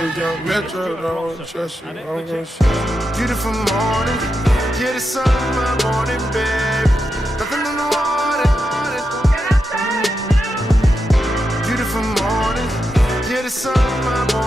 If your metronome trust you, Beautiful morning, yeah, the sun my morning, babe. Nothing in the water. Beautiful morning, yeah, the sun morning.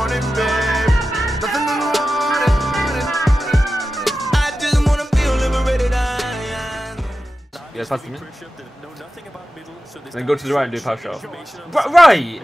I You guys pass to me. Then go to the right and do a pass shot. R- right!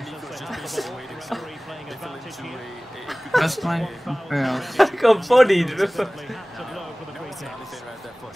That's fine. Yeah. I got bodied.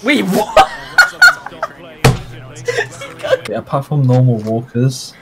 Wait, what? Yeah, apart from normal walkers,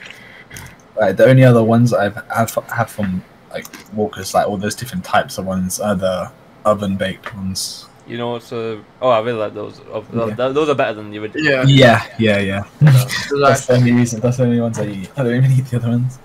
like the only other ones I've have, have from like walkers, like all those different types of ones, are the oven baked ones. You know what's uh Oh, I really like those. Oh, those, Yeah. those are better than the original. Yeah. Yeah, yeah, yeah. That's that's the only reason. That's the only ones I eat. I don't even eat the other ones.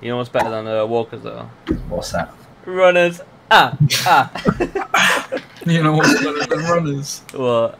You know what's better than uh, walkers though? What's that? Runners. Ah, ah. You know what's better than runners? what?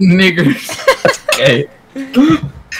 Niggers. Okay.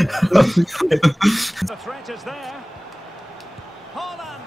The threat is there. Holland.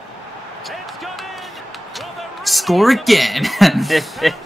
It's gone in. Well, the Score again.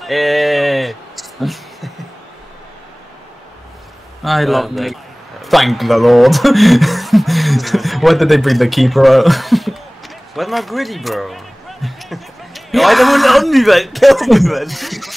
Eh. I Well, love then. Nick. Thank the Lord. Why did they bring the keeper out? Where's my griddy, bro? Why the one on me, man? Kill me, man.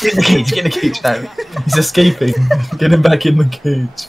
Get in the cage, get in the cage now. He's escaping. Get him back in the cage.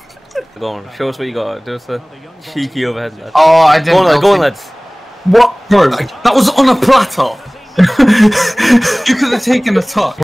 Go on, show us what you got. Do us a cheeky overhead, lad. Oh, I didn't. Go on, lad. Go on, lads. What? Bro, that was on a platter. you could have taken a touch.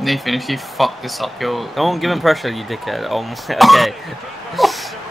Nathan, if you fuck this up, you'll. Don't give him pressure, you dickhead. Oh, okay.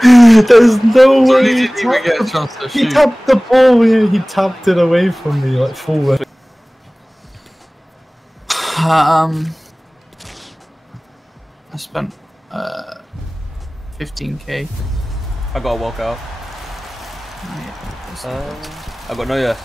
There's no He way he didn't even get a tapped, chance to he tapped the ball, yeah, he tapped it away from me, like forward. Um, I spent uh 15k. I gotta walk out. Uh, I got no yeah.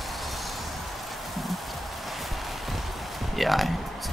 Yeah, I hate this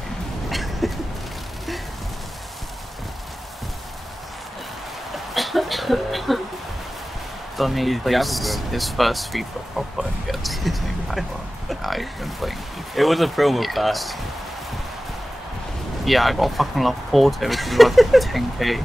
game. Donny He's plays his first FIFA proper and gets the same one. I've been playing FIFA. It was a promo pack. Yeah, I got fucking love Porto, which is worth 10k.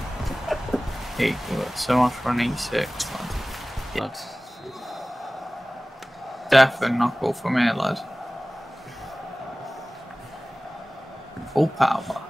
Hey, so much for an E6. Lad. Death and knuckle from here, lad. Full power.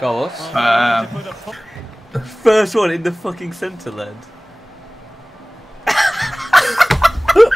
Carlos. Um, First one in the fucking centre, lad. you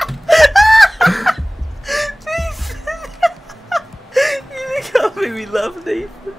can't make me laugh, Nathan.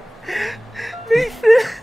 Nathan.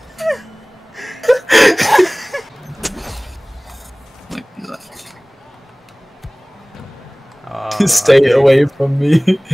Oh, Stay away from me.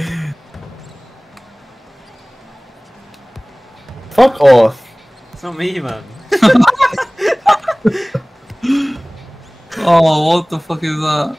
Fuck off. It's not me, man. Oh, what the fuck is that?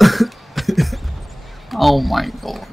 oh my god.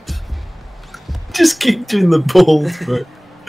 Just kicked you in the balls, bro.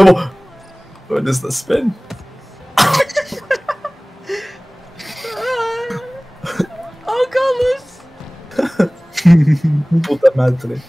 oh, what oh, does the spin? oh, Carlos. Puta madre.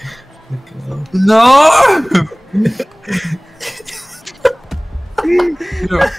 No! No.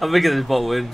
I'm making this bot win.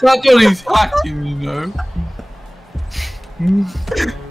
That Johnny's hacking, you know.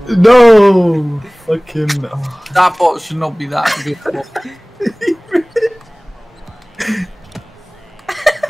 No! Fucking. Oh. That bot should not be that good.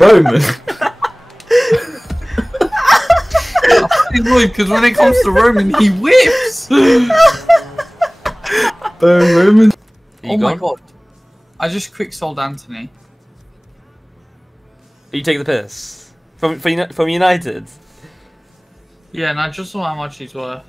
Roman. Because when it comes to Roman, he whips! Bro, Roman. Are you oh my god. I just quick sold Anthony. Are you taking the piss? From, from, from United? Yeah, and I just saw how much he's worth.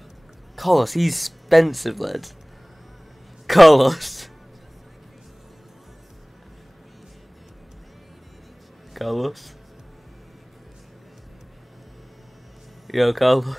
Carlos, he's expensive, lad. Carlos. Carlos. Yo, Carlos.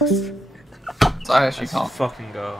So I actually Let's can't. fucking go.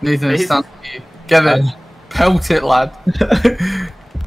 Nathan, He's- stand for you. Get it. Pelt it, lad.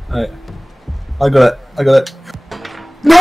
Alright. I got it. I got it. No!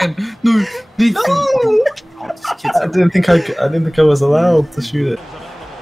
Again, no, Nathan. This kid's I didn't think I. Could, I didn't think I was allowed to shoot it.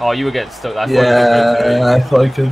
Oh, you were getting stuck. That's why you were going Yeah, I thought I could.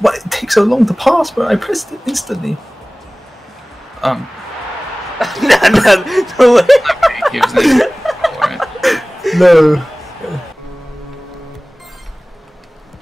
What? It takes so long to pass, but I pressed it instantly. um, through. no, no, no way. he gives it. Alright. No.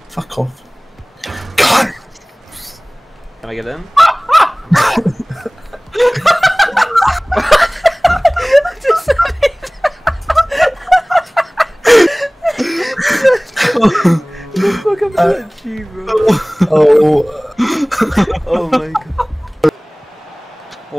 Fuck off. God. Can I get in? Fuck, I'm Uh, G, bro. Oh. Oh my god. Well,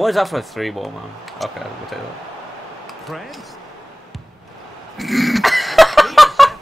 what is that for a three ball, man? Okay, we'll take that. Fred.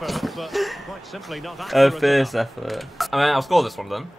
effort, but quite simply not Uh, accurate effort. I mean, I'll score this one then.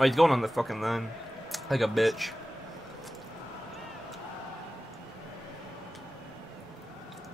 Oh, he's going on the fucking line. Like a bitch.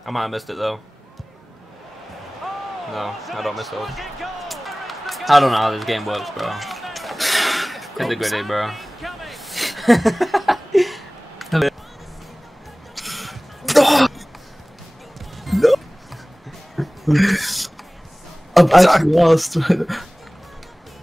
I might have missed it though. No, I don't miss those. I don't know how this game works, bro. Hit the griddy, bro. I'm actually lost.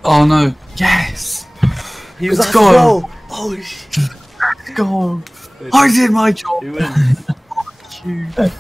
Oh no. Yes. He Let's go. Oh shit. Let's go. I did my job. He wins.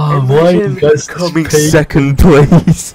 Oh, why you guys coming pay- second place.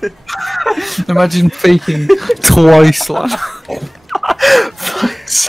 Imagine faking twice. Like.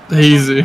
Quite Easy.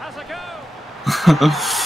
has a go.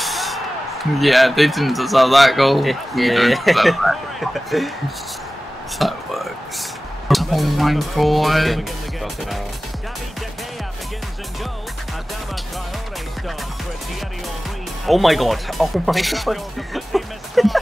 Yeah, they didn't deserve that goal. We Yeah. don't deserve that. that works. Oh my god. Fucking hell. David De Gea begins in goal. Adama Traore starts with Thierry Henry. Oh my god. Oh my god. Completely mistimed.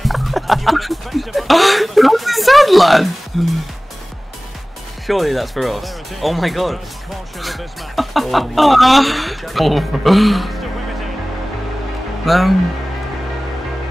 You would expect to put What's he said, lad? Surely that's for us. Oh my god. caution of this. Oh my, Oh. To whip it in. Um,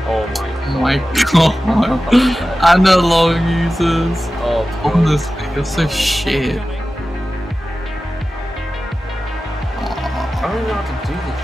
oh my oh my god. Analog users. Oh, bro. Honestly, you're so shit. I don't know how to do this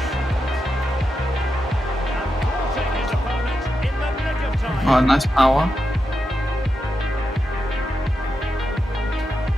Caught his opponent in the nick of time. Oh, nice power.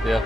And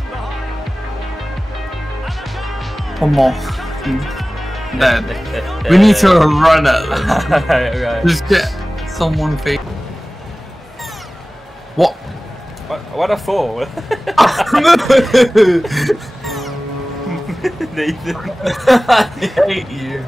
a goal! One more. Dead. We need to run at them. right. Just get someone fake. What? What, what a four? Nathan. I hate you.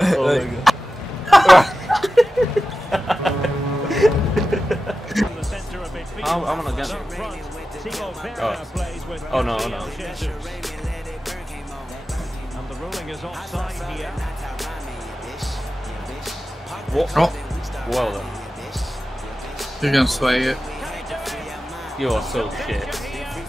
Oh my god. I'm, I'm gonna get Up it. front, Timo Werner Oh. plays with Oh, no, oh, no. And the ruling is offside here. What? Oh, Well then. you're gonna sway it. You are so shit.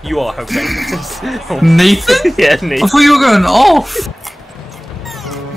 You are horrendous. Oh, Nathan? yeah, Nathan. I thought you were going off.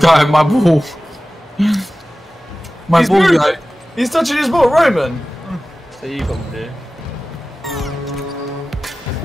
Guy, my ball. My He's ball, moving. guy. He's touching his ball, Roman. So you come do.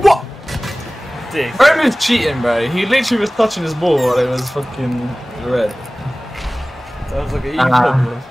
What? Dick. Roman's cheating, bro. He literally was touching his ball while it was fucking red. Sounds like a you Ah.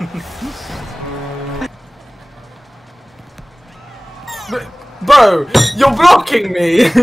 problem. Bro, you're blocking me.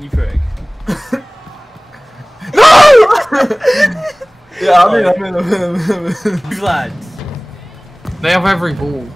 You prick. yeah, I mean, I mean, I mean, I mean, I mean. You lads. They have every ball.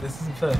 This isn't fair.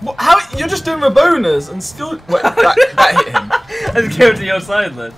What, how? You're just doing Rabonas and still. Wait, that, that hit him. I just came to your side then.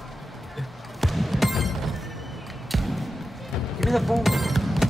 Give me the ball.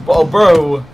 Oh, bro.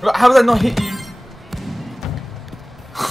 Bro, How did that not hit you?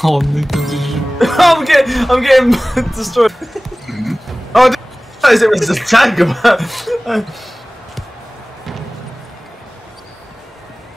Oh, Nathan, did? I'm getting, I'm getting destroyed realized it was a tank.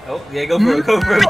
oh, yeah, go for it, go for it.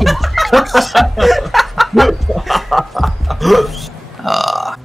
uh.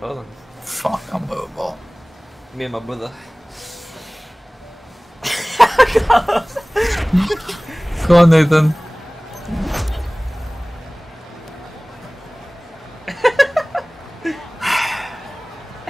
well, Fuck, I'm movable. Me and my brother. Go on, Nathan.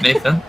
Nathan.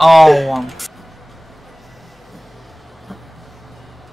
oh, um,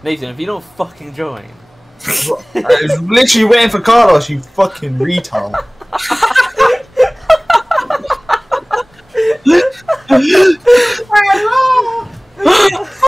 Nathan, if you don't fucking join. I was literally waiting for Carlos, you fucking retard.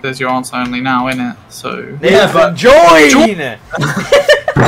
there's your answer only now, innit? So. Nathan, Yeah, but- join! Jude. And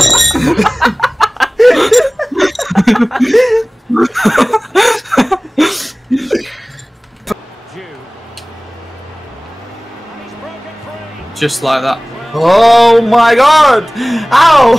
he's broken free. Just like that. Oh my god! Ow!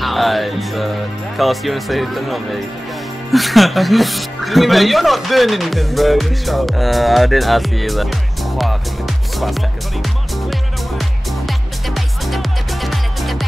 Alright, so. Carlos, you wanna say anything on me? man, you're not doing anything, bro. You shut. Uh, I didn't ask you either. Wow,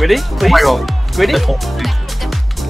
away. Griddy, please? Oh my god. Griddy?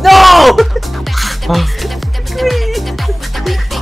No!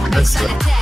That's-